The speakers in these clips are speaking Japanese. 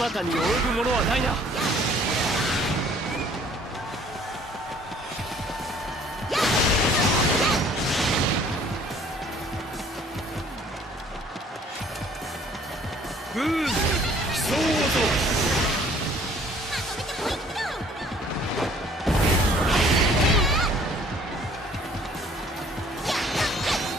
の技そなたに及ぶものはないな。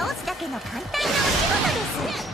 倒すだけの簡単なお仕事です。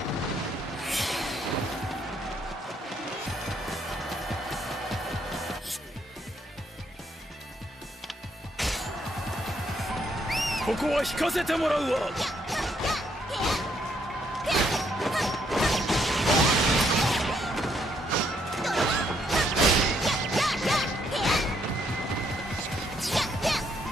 ここは引かせてもらうわ。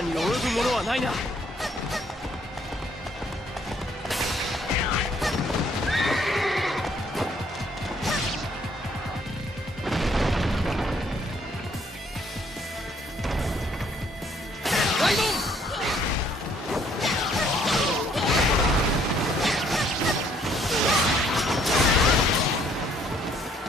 そなたに及ぶものはないな。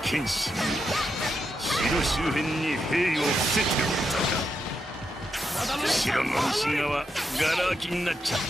剣心城周辺に兵を伏せておったか。城の西側がら空きになっちゃった。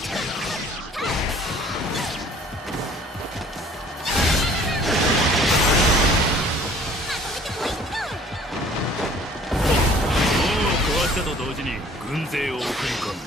門を壊したと同時に軍勢を送り込む。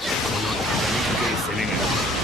この畳みかける攻めが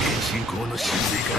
剣心公の真髄か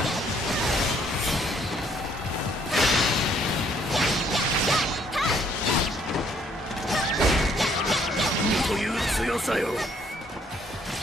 強さよ。見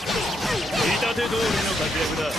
立て通りの活躍だ。こ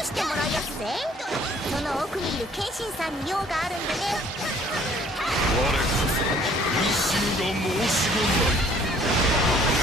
うしてもらいやすぜその奥にいる謙信さんに用があるんでね。我こそ一心が申し分ない。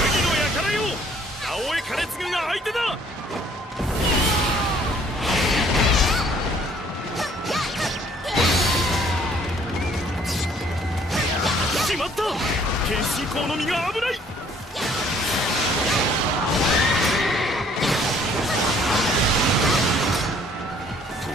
麦の輩よ青江兼次が相手だ剣心公の身が危ない。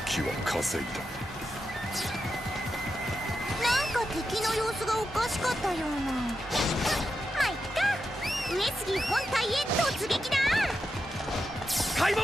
時は稼いだ。なんか敵の様子がおかしかったような。まあいっか。上杉本体へ突撃だ。開門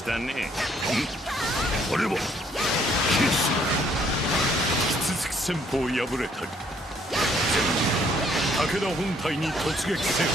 晴れてきたねこれは剣士引き続き戦法破れたり全部武田本体に突撃せよ。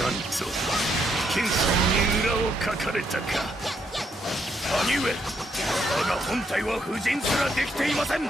なんと剣心に裏をかかれたか。兄上我が本体は布陣すらできていません。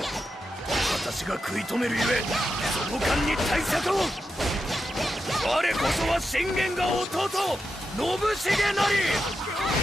私が食い止めるゆえその間に対策を。我こそは信玄が弟信繁なり。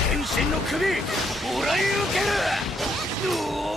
剣心の首もらい受ける。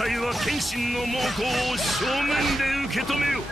本体は謙信の猛攻を正面で受け止めよ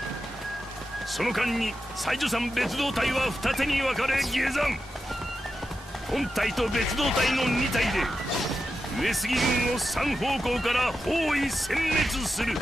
その間に西女山別動隊は二手に分かれ下山。本隊と別動隊の2隊で上杉軍を三方向から包囲殲滅する。こ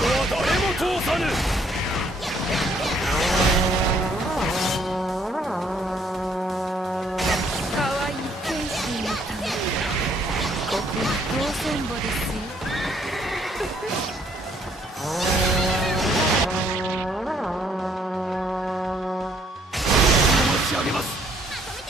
こは誰も通さぬ。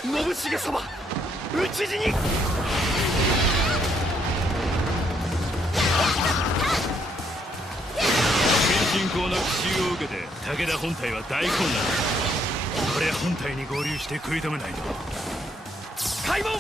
重様討ち死に。謙信公の奇襲を受けて武田本体は大混乱。だこれ本体に合流して食い止めないと。開門